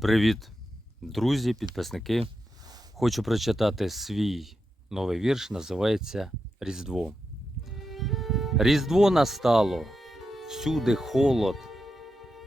Привіт, друзі, підписники. Хочу прочитати свій новий вірш, називається Різдво. Різдво настало, всюди холод,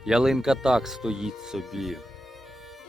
ялинка так стоїть собі,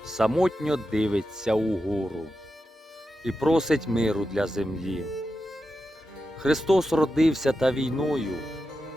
самотньо дивиться угору і просить миру для землі. Христос родився та війною,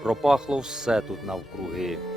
пропахло все тут навкруги.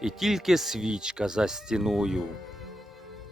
І тільки свічка за стіною.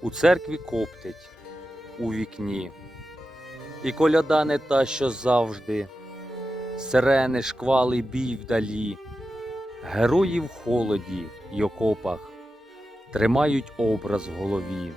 У церкві коптить у вікні, і коляда не та, що завжди, сирени, шквали, бій вдалі, герої в холоді й окопах тримають образ в голові.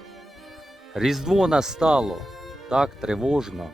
Різдво настало так тривожно,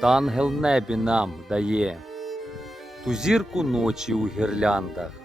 та ангел небі нам дає ту зірку ночі у гірляндах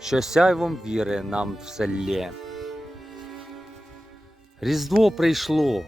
що сяйвом віри нам вселє. Різдво прийшло,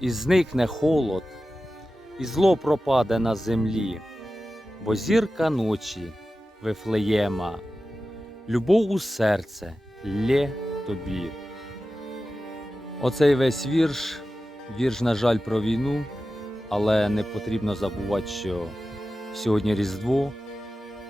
і зникне холод, і зло пропаде на землі, бо зірка ночі Вифлеєма, любов у серце лє тобі. Оцей весь вірш, вірш, на жаль, про війну, але не потрібно забувати, що сьогодні Різдво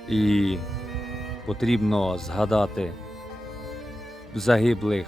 і потрібно згадати загиблих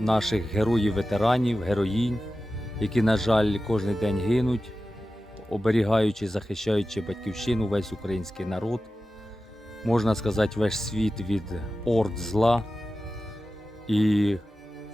наших героїв-ветеранів, героїнь, які, на жаль, кожен день гинуть, оберігаючи, захищаючи батьківщину, весь український народ, можна сказати, весь світ від орд зла. І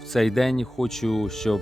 в цей день хочу, щоб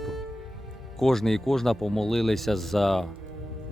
кожен і кожна помолилися за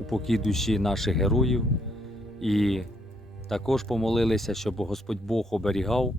упокій душі наших героїв. І також помолилися, щоб Господь Бог оберігав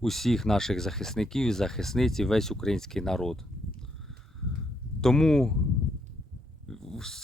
усіх наших захисників і захисниць і весь український народ. Тому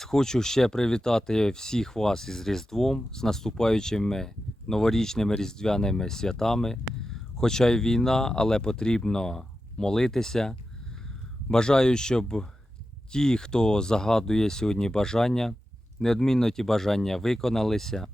хочу ще привітати всіх вас із Різдвом, з наступаючими новорічними різдвяними святами. Хоча й війна, але потрібно молитися. Бажаю, щоб ті, хто загадує сьогодні бажання, неодмінно ті бажання виконалися.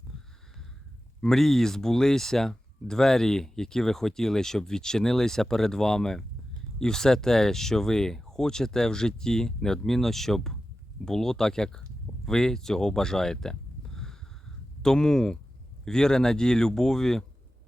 Мрії збулися, двері, які ви хотіли, щоб відчинилися перед вами, і все те, що ви хочете в житті, неодмінно, щоб було так, як ви цього бажаєте. Тому віри, надії, любові,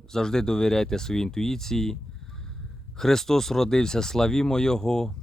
завжди довіряйте своїй інтуїції. Христос родився, славімо Його,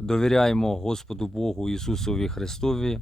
довіряємо Господу Богу Ісусові Христові,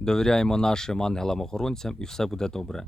довіряємо нашим ангелам-охоронцям і все буде добре.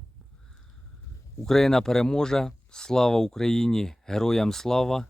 Україна переможе, слава Україні, героям слава!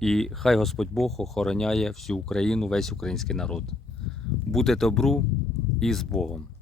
І хай Господь Бог охороняє всю Україну, весь український народ. Буде добру і з Богом!